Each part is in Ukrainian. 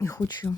І хочу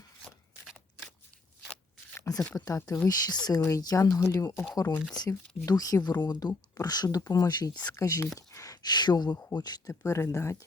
запитати вищі сили, янголів, охоронців, духів роду. Прошу допоможіть, скажіть, що ви хочете передати,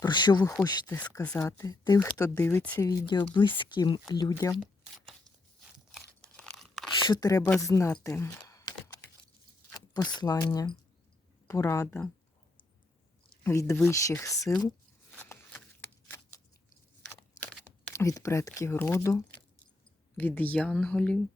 про що ви хочете сказати тим, хто дивиться відео, близьким людям. Що треба знати? Послання, порада від вищих сил. Від предків роду, від янголів.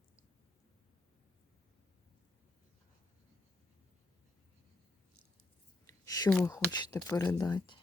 Що ви хочете передати,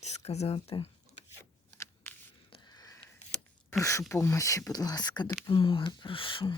сказати? Прошу помочі, будь ласка, допомоги, прошу.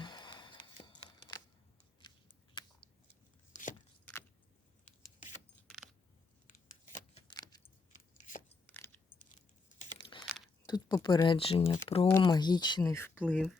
Тут попередження про магічний вплив.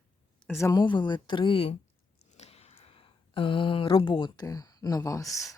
Замовили три е, роботи на вас.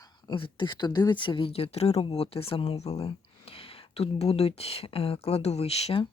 Тих, хто дивиться відео, три роботи замовили. Тут будуть е, кладовища.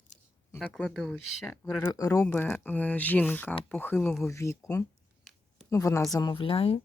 На кладовище робить е, жінка похилого віку. Ну, вона замовляє.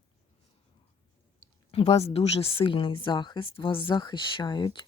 У вас дуже сильний захист, вас захищають,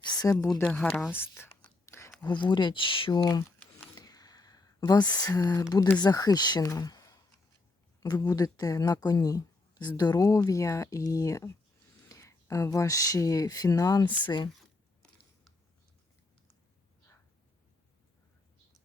все буде гаразд говорять, що вас е, буде захищено. Ви будете на коні. Здоров'я і е, ваші фінанси.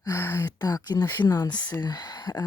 Е, Так, і на фінанси.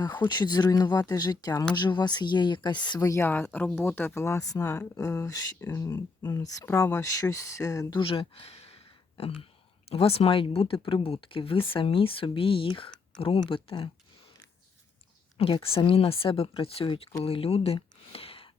Хочуть зруйнувати життя. Може, у вас є якась своя робота, власна ем, справа, щось дуже. У вас мають бути прибутки. Ви самі собі їх робите. Як самі на себе працюють, коли люди.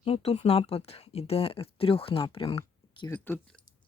Ну, тут напад іде в трьох напрямків. Тут,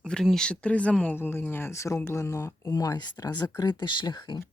верніше, три замовлення зроблено у майстра: закрити шляхи,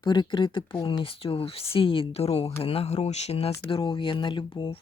перекрити повністю всі дороги на гроші, на здоров'я, на любов.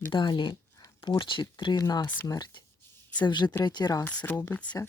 Далі порчі три на смерть. Це вже третій раз робиться.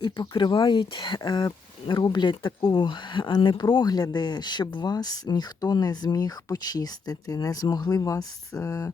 І покривають, е, роблять таку е, непрогляди, щоб вас ніхто не зміг почистити, не змогли вас е,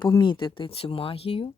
помітити цю магію.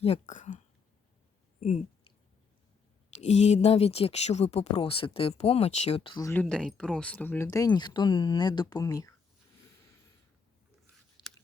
Як... І навіть якщо ви попросите помочі, от в людей, просто в людей ніхто не допоміг.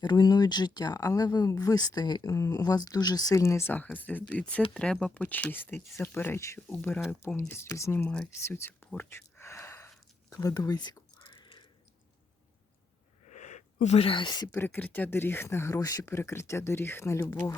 Руйнують життя, але ви вистоїть, у вас дуже сильний захист, і це треба почистити. Заперечую, убираю повністю, знімаю всю цю порчу. Кладовиську. Убираю всі перекриття доріг на гроші, перекриття доріг на любов,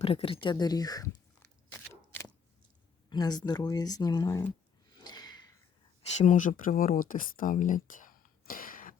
перекриття доріг на здоров'я знімаю. Ще може привороти ставлять.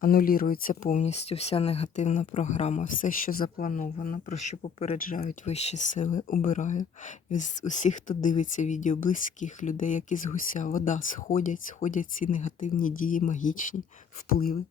Анулюється повністю вся негативна програма, все, що заплановано, про що попереджають вищі сили, убираю. З усіх, хто дивиться відео, близьких людей, як із гуся, вода сходять, сходять ці негативні дії, магічні впливи.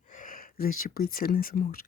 Зачепитися не зможе.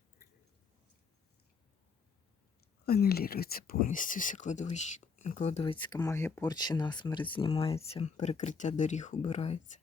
Анулюється повністю вся кладовищ... кладовицька магія порчі насмерть знімається, перекриття доріг убирається.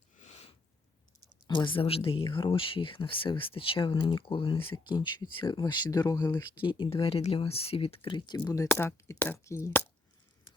У вас завжди є гроші, їх на все вистачає, вони ніколи не закінчуються. Ваші дороги легкі і двері для вас всі відкриті. Буде так і так і є.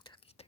Так і так.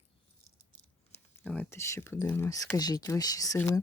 Давайте ще подивимось. Скажіть вищі сили,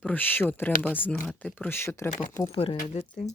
про що треба знати, про що треба попередити.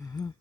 Угу.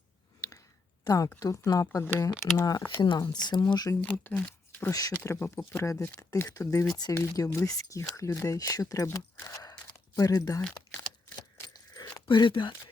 Так, тут напади на фінанси можуть бути про що треба попередити тих, хто дивиться відео близьких людей, що треба передати. передати.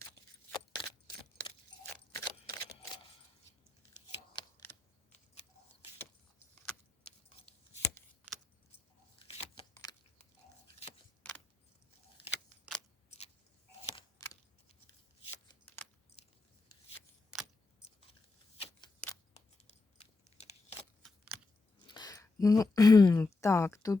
Ну, так, тут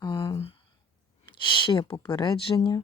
а, ще попередження.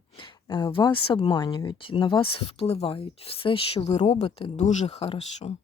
Е, Вас обманюють, на вас впливають. Все, що ви робите, дуже хорошо.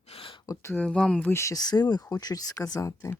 От е, вам вищі сили хочуть сказати.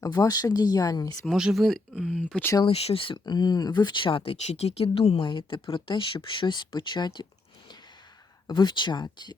Ваша діяльність, може, ви почали щось вивчати, чи тільки думаєте про те, щоб щось почати вивчати.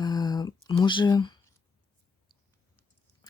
Е, може,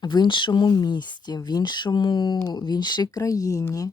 в іншому місті, в, іншому, в іншій країні.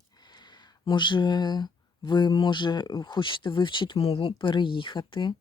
Може, ви може, хочете вивчити мову, переїхати.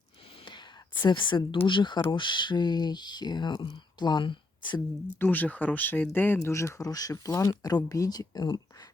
Це все дуже хороший е, план. Це дуже хороша ідея, дуже хороший план. Робіть, е,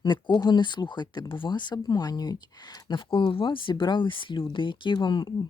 нікого не слухайте, бо вас обманюють. Навколо вас зібрались люди, які вам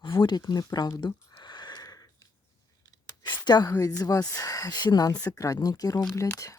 говорять неправду. Стягують з вас фінанси, крадніки роблять.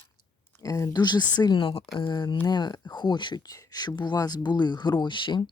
Е, Дуже сильно е, не хочуть, щоб у вас були гроші.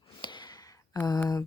Е,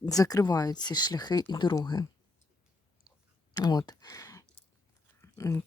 Закривають ці шляхи і дороги. От.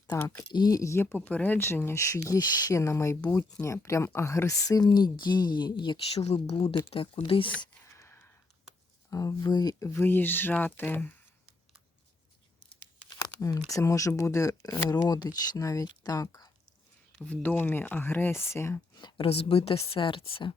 Так, і є попередження, що є ще на майбутнє прям агресивні дії, якщо ви будете кудись виїжджати. Це може бути е, родич, навіть так. В домі агресія, розбите серце.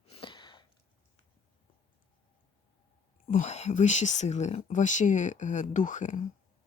Ой, вищі сили, ваші е, духи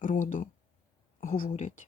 роду говорять.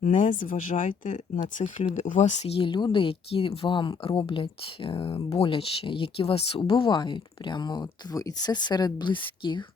Не зважайте на цих людей. У вас є люди, які вам роблять е, боляче, які вас убивають прямо. От, і це серед близьких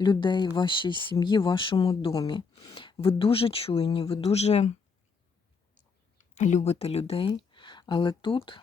людей вашій сім'ї, вашому домі. Ви дуже чуйні, ви дуже любите людей, але тут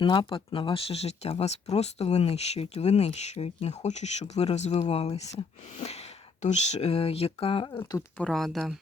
напад на ваше життя. Вас просто винищують, винищують, не хочуть, щоб ви розвивалися. Тож, е, яка тут порада?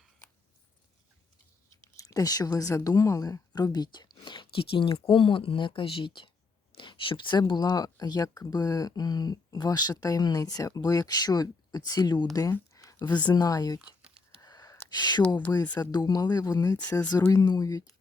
Те, що ви задумали, робіть. Тільки нікому не кажіть, щоб це була якби ваша таємниця. Бо якщо ці люди знають, що ви задумали, вони це зруйнують.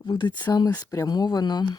Будуть саме спрямовано,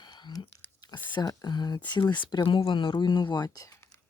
е, цілеспрямовано руйнувати.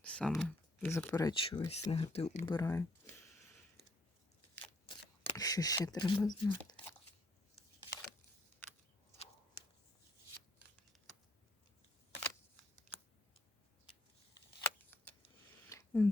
Саме заперечую, весь негатив убираю. Що ще треба знати?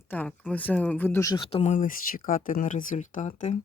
Так, ви, ви дуже втомились чекати на результати.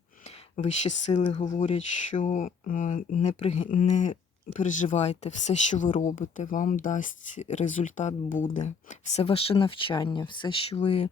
Вищі сили говорять, що е, не, не переживайте, все, що ви робите, вам дасть результат буде. Все ваше навчання, все, що ви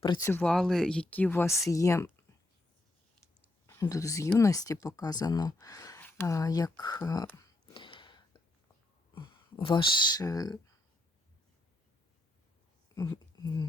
працювали, які у вас є. Тут з юності показано, як ваш е, м, м,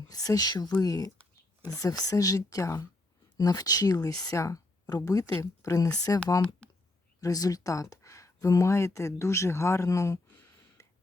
все, що ви за все життя навчилися робити, принесе вам результат. Ви маєте дуже гарну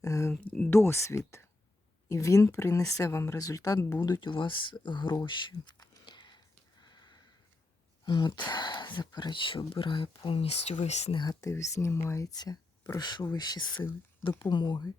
е, досвід, і він принесе вам результат, будуть у вас гроші. От, заперечу, обираю повністю весь негатив знімається. Прошу вищі сили, допомоги.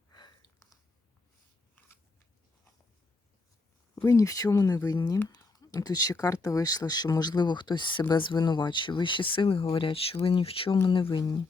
Ви ні в чому не винні. Тут ще карта вийшла, що, можливо, хтось себе звинувачує. Вищі сили говорять, що ви ні в чому не винні.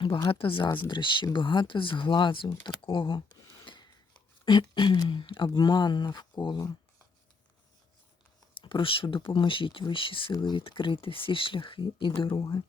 Багато заздрощі, багато зглазу такого. Обман навколо. Прошу, допоможіть вищі сили відкрити всі шляхи і дороги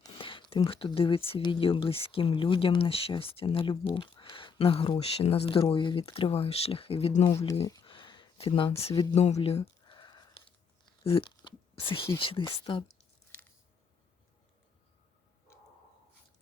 тим, хто дивиться відео близьким людям на щастя, на любов, на гроші, на здоров'я. Відкриваю шляхи, відновлюю фінанси, відновлюю психічний стан.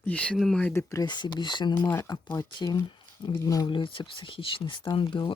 Більше немає депресії, більше немає апатії. Відновлюється психічний стан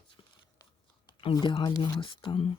біоідеального стану.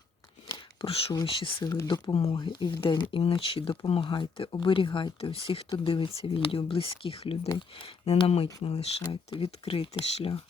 Прошу вищі сили, допомоги і вдень, і вночі допомагайте, оберігайте усіх, хто дивиться відео, близьких людей. Не на мить не лишайте, відкрити шлях.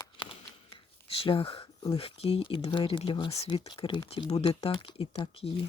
Шлях легкий і двері для вас відкриті. Буде так і так є.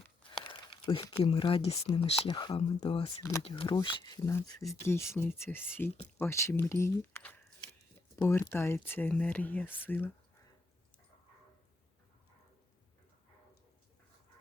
Легкими, радісними шляхами до вас ідуть гроші, фінанси, здійснюються всі ваші мрії. Повертається енергія, сила.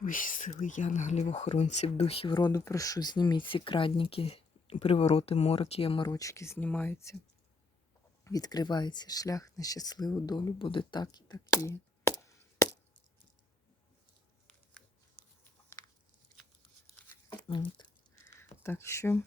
Вищі сили янголів, охоронців, духів роду, прошу, зніміть ці крадніки, привороти, мороки, яморочки знімаються. Відкривається шлях на щасливу долю. Буде так і так є. От. Так що,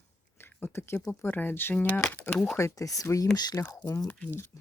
отаке попередження. Рухайтесь своїм шляхом.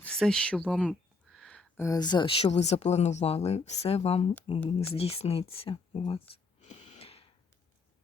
Все, що вам е, що ви запланували, все вам здійсниться у вас.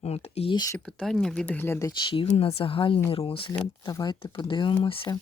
От. І є ще питання від глядачів на загальний розгляд. Давайте подивимося.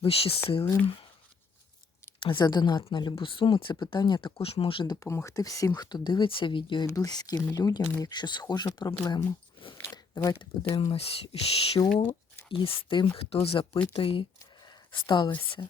Вищі сили. За донат на любу суму це питання також може допомогти всім, хто дивиться відео і близьким людям, якщо схожа проблема. Давайте подивимось, що із тим, хто запитує, сталося.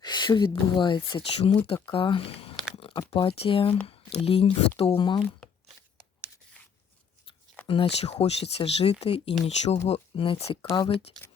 Що відбувається? Чому така апатія, лінь, втома? Наче хочеться жити і нічого не цікавить.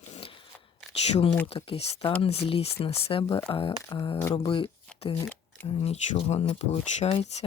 Чому такий стан? Злість на себе, а, а робити нічого не виходить.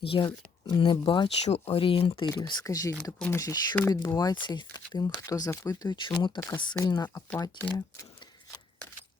Я не бачу орієнтирів. Скажіть, допоможіть, що відбувається тим, хто запитує, чому така сильна апатія,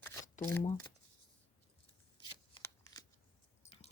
втома?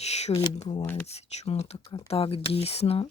Що відбувається? Чому така? Так, дійсно,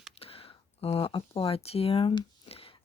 е, апатія.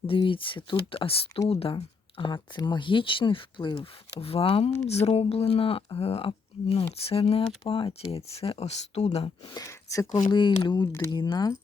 Дивіться, тут астуда. А, це магічний вплив. Вам зроблена, е, ну, це не апатія, це остуда. Це коли людина,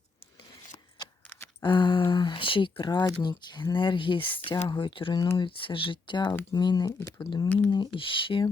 е, ще й крадніки, енергії стягують, руйнується життя, обміни і подміни, і ще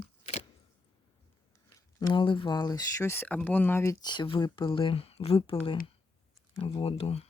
наливали щось, або навіть випили, випили воду.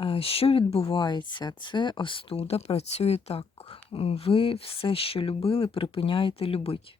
Е, Що відбувається? Це остуда працює так. Ви все, що любили, припиняєте любити.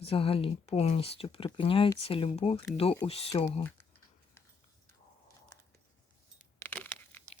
Взагалі, повністю припиняється любов до усього.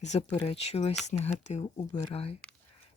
Заперечую весь негатив, убираю.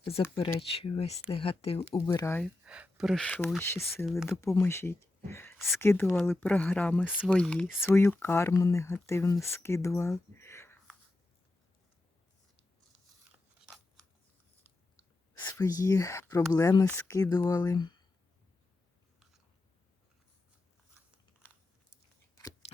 Заперечую весь негатив, убираю. Прошу вищі сили, допоможіть. Скидували програми свої, свою карму негативну скидували. свої проблеми скидували.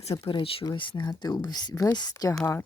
Заперечую весь негатив, весь тягар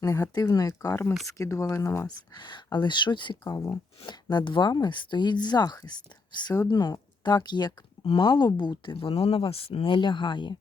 негативної карми скидували на вас. Але що цікаво, над вами стоїть захист. Все одно, так як мало бути, воно на вас не лягає.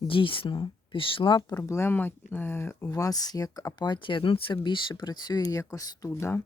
Дійсно, пішла проблема е, у вас як апатія. Ну, це більше працює як остуда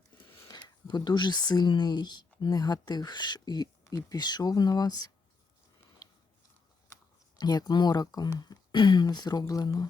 бо дуже сильний негатив і, і пішов на вас, як мороком зроблено.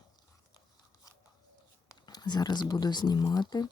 Зараз буду знімати.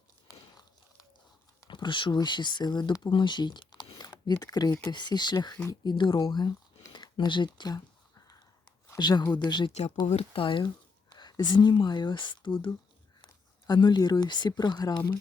Прошу вищі сили, допоможіть відкрити всі шляхи і дороги на життя. Жагу до життя повертаю, знімаю остуду, анулірую всі програми.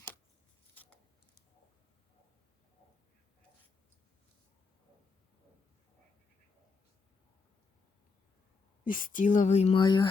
Із тіла виймаю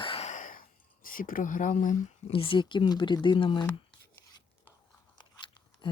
всі програми, з якими б рідинами е,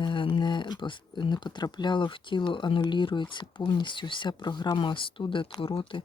не, потрапляло в тіло, анулюється повністю вся програма остуда, твороти,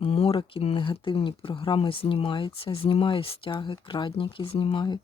мороки, негативні програми знімаються, знімаю стяги, крадніки знімаю.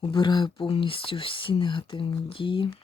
Убираю повністю всі негативні дії.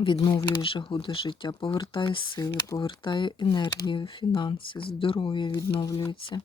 Відновлюю жагу до життя, повертаю сили, повертаю енергію, фінанси, здоров'я відновлюється.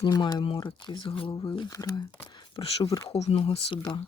Знімаю мороки з голови, убираю. прошу Верховного суда,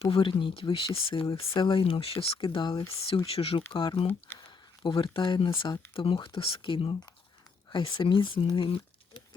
поверніть вищі сили, все лайно, що скидали, всю чужу карму, повертає назад тому, хто скинув. Хай самі з ним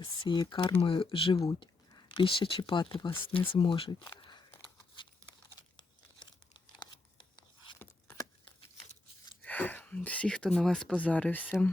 з цією кармою живуть. Більше чіпати вас не зможуть. Всі, хто на вас позарився,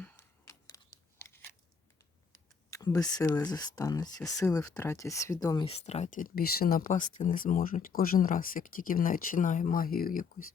без сили зостануться, сили втратять, свідомість втратять, більше напасти не зможуть. Кожен раз, як тільки починає магію якусь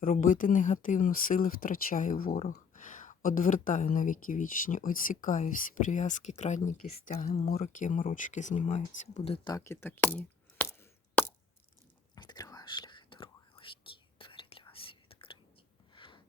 робити негативну, сили втрачає ворог. Одвертаю на віки вічні, отсікаю всі прив'язки, крадніки, стяги, мороки, морочки знімаються. Буде так і так є. Відкриваю шляхи дороги, легкі, двері для вас відкриті.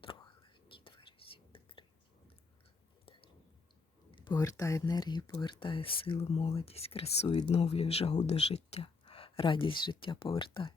Дороги легкі, двері всі відкриті. Повертає енергію, повертає силу, молодість, красу, відновлює жагу до життя. Радість життя повертає.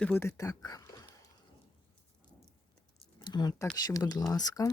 Буде так. Так що, будь ласка,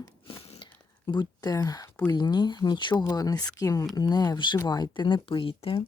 будьте пильні, нічого ні з ким не вживайте, не пийте.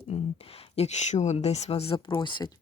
Якщо десь вас запросять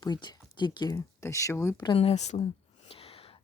пить тільки те, що ви принесли,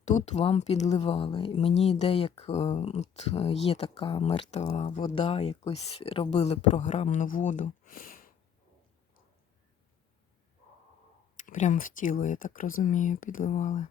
тут вам підливали. Мені йде, як е, от, е, є така мертва вода, якось робили програмну воду. Прямо в тіло, я так розумію, підливали.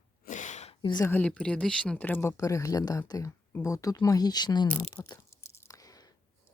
І взагалі періодично треба переглядати, бо тут магічний напад.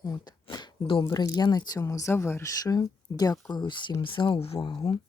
От. Добре, я на цьому завершую. Дякую усім за увагу.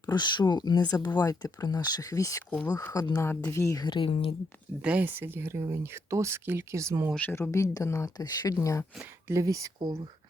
Прошу, не забувайте про наших військових. Одна, дві гривні, 10 гривень, хто скільки зможе. Робіть донати щодня для військових.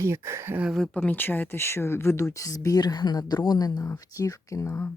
Як е, ви помічаєте, що ведуть збір на дрони, на автівки, на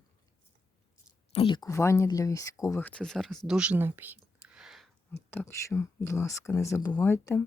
лікування для військових, це зараз дуже необхідно. Так що, будь ласка, не забувайте.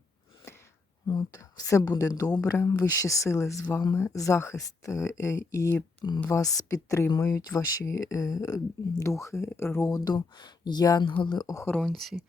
От, все буде добре, вищі сили з вами, захист е, е, і вас підтримують ваші е, духи роду, янголи, охоронці.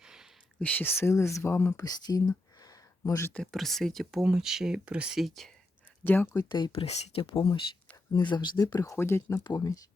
Вищі сили з вами постійно. Можете просити помочі, просіть, дякуйте і просіть о помощі. Вони завжди приходять на поміч.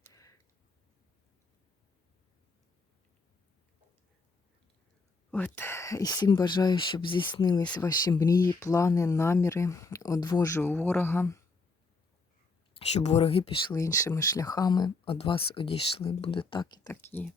От, і всім бажаю, щоб здійснились ваші мрії, плани, наміри. Одвожу ворога, щоб вороги пішли іншими шляхами, від вас одійшли. Буде так і так є.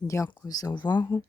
Дякую за увагу.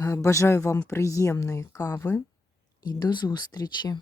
Е, Бажаю вам приємної кави і до зустрічі!